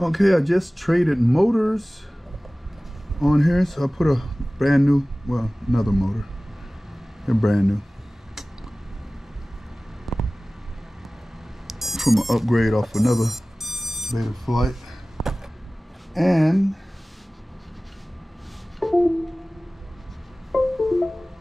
Okay, I just traded motors on here, so I put a brand new, well, another motor. They're brand new. From an upgrade off another beta flight. And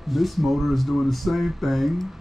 this motor is doing the same thing.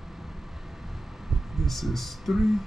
This is three.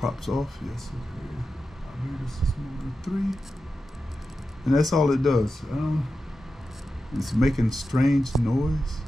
Pops off, yes, okay. This is motor three. And that's all it does. Um, it's making strange noise.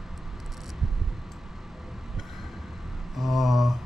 Uh,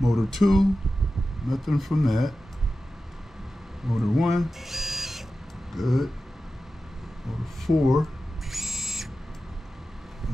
motor two, nothing from that. Motor one, good. Motor four,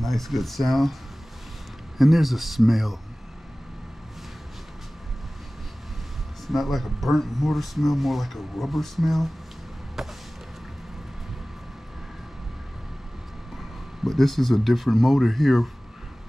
nice good sound. And there's a smell. It's not like a burnt motor smell, more like a rubber smell. But this is a different motor here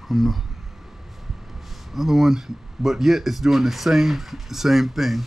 from the other one, but yet it's doing the same same thing.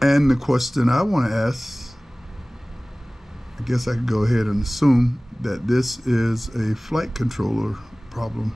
And the question I want to ask, I guess I could go ahead and assume that this is a flight controller problem.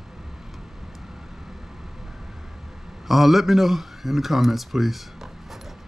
Uh, let me know in the comments, please.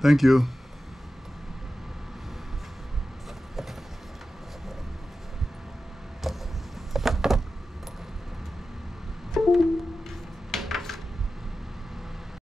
Thank you.